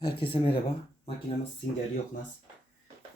Herkese merhaba. Makinamız Singer Yoknaz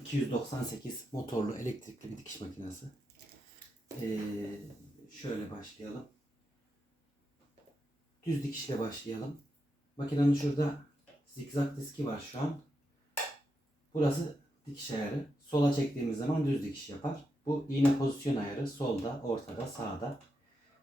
298 motorlu elektrikli bir dikiş makinesi. Ee, şöyle başlayalım. Düz dikişle başlayalım. Makinenin şurada zikzak diski var şu an. Burası dikiş ayarı. Sola çektiğimiz zaman düz dikiş yapar. Bu iğne pozisyon ayarı solda, ortada, sağda.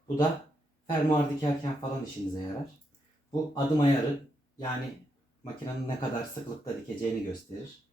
Bu da fermuar dikerken falan işinize yarar. Bu adım ayarı yani makinenin ne kadar sıklıkta dikeceğini gösterir.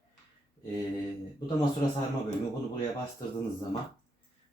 Ee, bu da masura sarma bölümü. Bunu buraya bastırdığınız zaman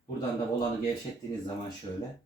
buradan da volanı gevşettiğiniz zaman şöyle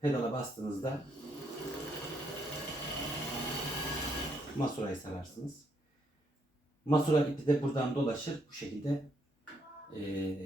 pedala bastığınızda masurayı sararsınız. Masura ipi de buradan dolaşır. Bu şekilde ee,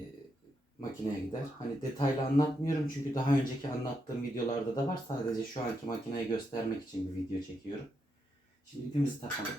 makineye gider. Hani detaylı anlatmıyorum çünkü daha önceki anlattığım videolarda da var. Sadece şu anki makineyi göstermek için bir video çekiyorum. Şimdi ipimizi takalım.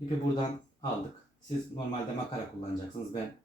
İpi buradan aldık. Siz normalde makara kullanacaksınız. Ben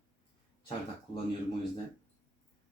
çardak kullanıyorum o yüzden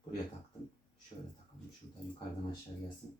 buraya taktım. Şöyle takalım. Şuradan yukarıdan aşağı gelsin.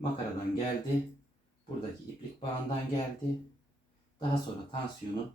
Makaradan geldi. Buradaki iplik bağından geldi. Daha sonra tansiyonun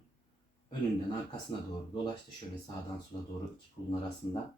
önünden arkasına doğru dolaştı. Şöyle sağdan sola doğru iki pulun arasında.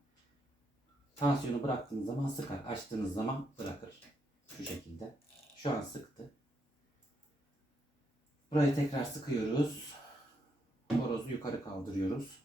Tansiyonu bıraktığınız zaman sıkar. Açtığınız zaman bırakır. Şu şekilde. Şu an sıktı. Burayı tekrar sıkıyoruz. Horozu yukarı kaldırıyoruz.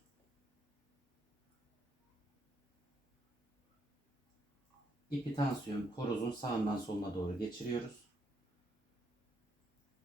İpi tansiyon horozun sağından soluna doğru geçiriyoruz.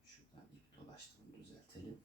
Şuradan ip dolaştığını düzeltelim.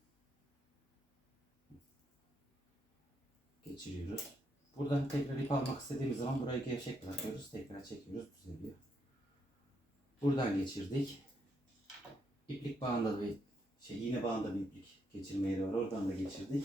Geçiriyoruz. Buradan tekrar ip almak istediğimiz zaman burayı gevşek bırakıyoruz. Tekrar çekiyoruz. Düzeliyor. Buradan geçirdik. İplik bağında bir şey iğne bağında bir iplik geçirme yeri var. Oradan da geçirdik.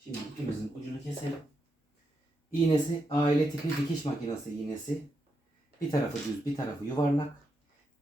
Şimdi ipimizin ucunu keselim. İğnesi aile tipi dikiş makinesi iğnesi. Bir tarafı düz, bir tarafı yuvarlak.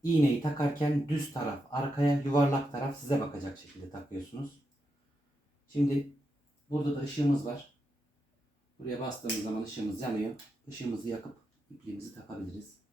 İğneyi takarken düz taraf arkaya, yuvarlak taraf size bakacak şekilde takıyorsunuz. Şimdi burada da ışığımız var. Buraya bastığımız zaman ışığımız yanıyor. Işığımızı yakıp ipliğimizi takabiliriz.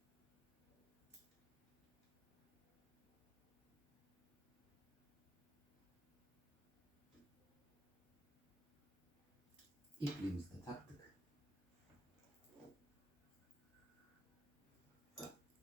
İpliğimizi de taktık.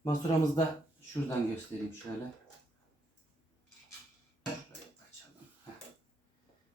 Masuramızı da şuradan göstereyim şöyle.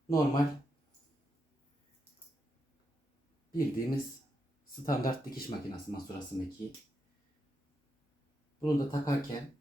Normal bildiğimiz standart dikiş makinesi masurası mekiği. Bunu da takarken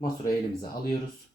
masurayı elimize alıyoruz.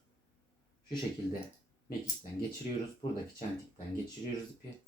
Şu şekilde mekikten geçiriyoruz. Buradaki çentikten geçiriyoruz ipi.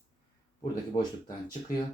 Buradaki boşluktan çıkıyor.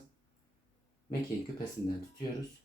Mekiğin küpesinden tutuyoruz.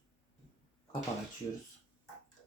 Kapağı açıyoruz.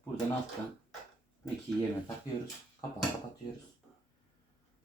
Buradan alttan mekiği yerine takıyoruz. Kapağı kapatıyoruz.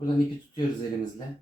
Buradan ipi tutuyoruz elimizle.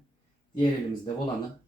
Diğer elimizle volanı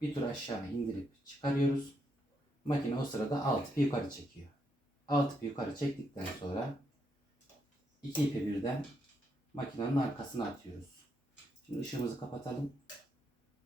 bir tur aşağı indirip çıkarıyoruz. Makine o sırada alt ipi yukarı çekiyor. Alt ipi yukarı çektikten sonra iki ipi birden makinenin arkasına atıyoruz. Şimdi ışığımızı kapatalım.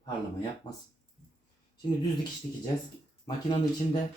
Parlama yapmasın. Şimdi düz dikiş dikeceğiz. Makinenin içinde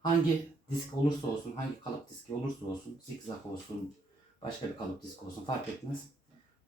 hangi disk olursa olsun, hangi kalıp diski olursa olsun, zikzak olsun, başka bir kalıp disk olsun fark etmez.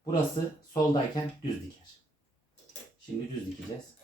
Burası soldayken düz diker. Şimdi düz dikeceğiz.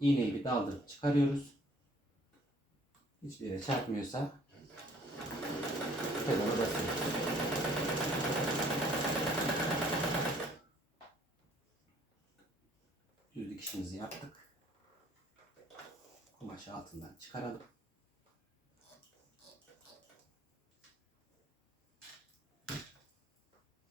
İğneyi bir daldırıp çıkarıyoruz. Hiçbir yere çarpmıyorsa pedalı basıyoruz. Düz dikişimizi yaptık. Kumaşı altından çıkaralım.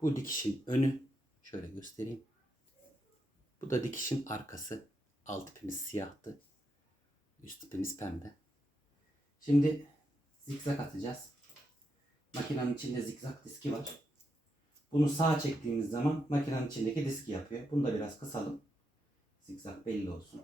Bu dikişin önü. Şöyle göstereyim. Bu da dikişin arkası. Alt ipimiz siyahtı. Üst ipimiz pembe. Şimdi zikzak atacağız. Makinenin içinde zikzak diski var. Bunu sağa çektiğimiz zaman makinenin içindeki diski yapıyor. Bunu da biraz kısalım. Zikzak belli olsun.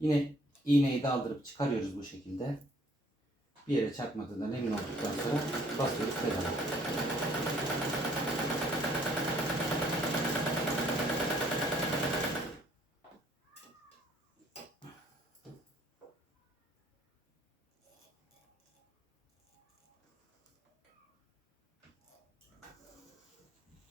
Yine iğneyi daldırıp çıkarıyoruz bu şekilde. Bir yere çarpmadığından emin olduktan sonra basıyoruz pedala.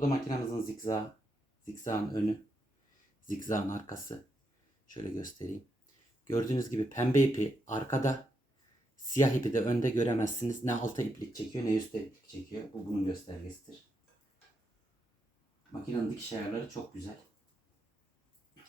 Bu da makinamızın zikzağı. Zikzağın önü. Zikzağın arkası. Şöyle göstereyim. Gördüğünüz gibi pembe ipi arkada. Siyah ipi de önde göremezsiniz. Ne alta iplik çekiyor ne üstte iplik çekiyor. Bu bunun göstergesidir. Makinenin dikiş ayarları çok güzel.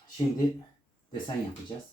Şimdi desen yapacağız.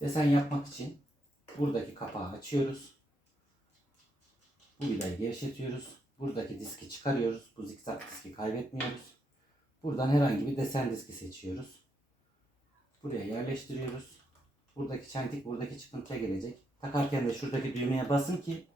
Desen yapmak için buradaki kapağı açıyoruz. Bu vidayı gevşetiyoruz. Buradaki diski çıkarıyoruz. Bu zikzak diski kaybetmiyoruz. Buradan herhangi bir desen diski seçiyoruz. Buraya yerleştiriyoruz. Buradaki çentik buradaki çıkıntıya gelecek. Takarken de şuradaki düğmeye basın ki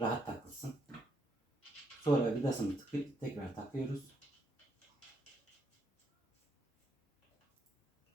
rahat takılsın. Sonra vidasını tıkayıp tekrar takıyoruz.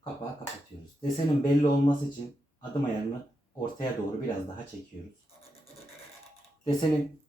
Kapağı kapatıyoruz. Desenin belli olması için adım ayarını ortaya doğru biraz daha çekiyoruz. Desenin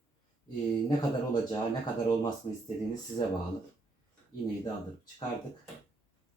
e, ne kadar olacağı, ne kadar olmasını istediğiniz size bağlı. İğneyi de alıp çıkardık.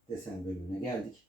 Desen bölümüne geldik.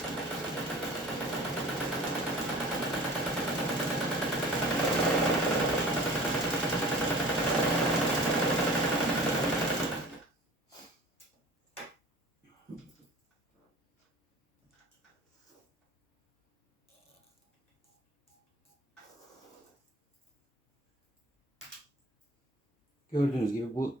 Gördüğünüz gibi bu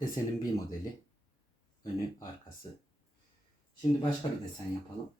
desenin bir modeli. Önü, arkası. Şimdi başka bir desen yapalım.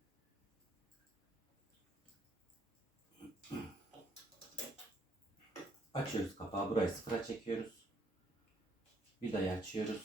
Açıyoruz kapağı. Burayı sıfıra çekiyoruz. Vidayı açıyoruz.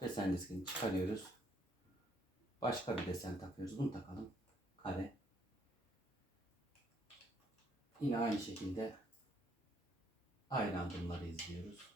Desen diskini çıkarıyoruz. Başka bir desen takıyoruz. Bunu takalım. Kare. Yine aynı şekilde aynı adımları izliyoruz.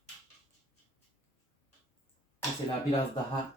Mesela biraz daha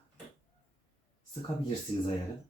sıkabilirsiniz ayarı.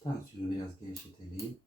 Tansiyonu biraz gevşetelim.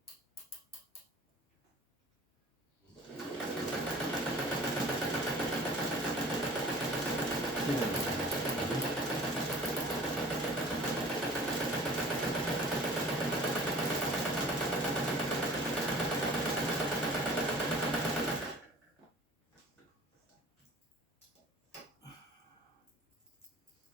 Biraz daha.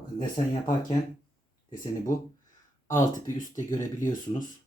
Bakın desen yaparken deseni bu. Alt ipi üstte görebiliyorsunuz.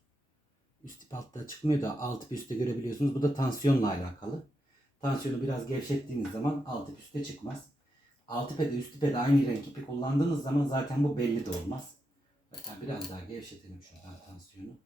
Üst ip altta çıkmıyor da alt ipi üstte görebiliyorsunuz. Bu da tansiyonla alakalı. Tansiyonu biraz gevşettiğiniz zaman alt ip üstte çıkmaz. Alt ipe de üst ipe de aynı renk ipi kullandığınız zaman zaten bu belli de olmaz. Bakın biraz daha gevşetelim şuradan tansiyonu.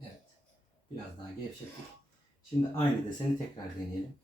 Evet. Biraz daha gevşettik. Şimdi aynı deseni tekrar deneyelim.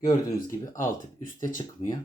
Gördüğünüz gibi alt üste çıkmıyor.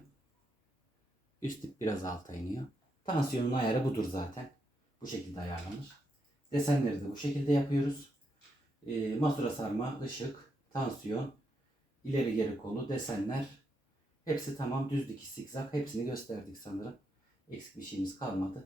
Üst ip biraz alta iniyor. Tansiyonun ayarı budur zaten. Bu şekilde ayarlanır. Desenleri de bu şekilde yapıyoruz. E, masura sarma, ışık, tansiyon, ileri geri kolu, desenler. Hepsi tamam. Düz dikiş, zikzak. Hepsini gösterdik sanırım. Eksik bir şeyimiz kalmadı.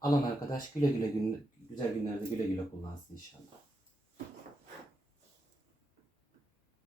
Alan arkadaş güle güle gün, güzel günlerde güle güle kullansın inşallah.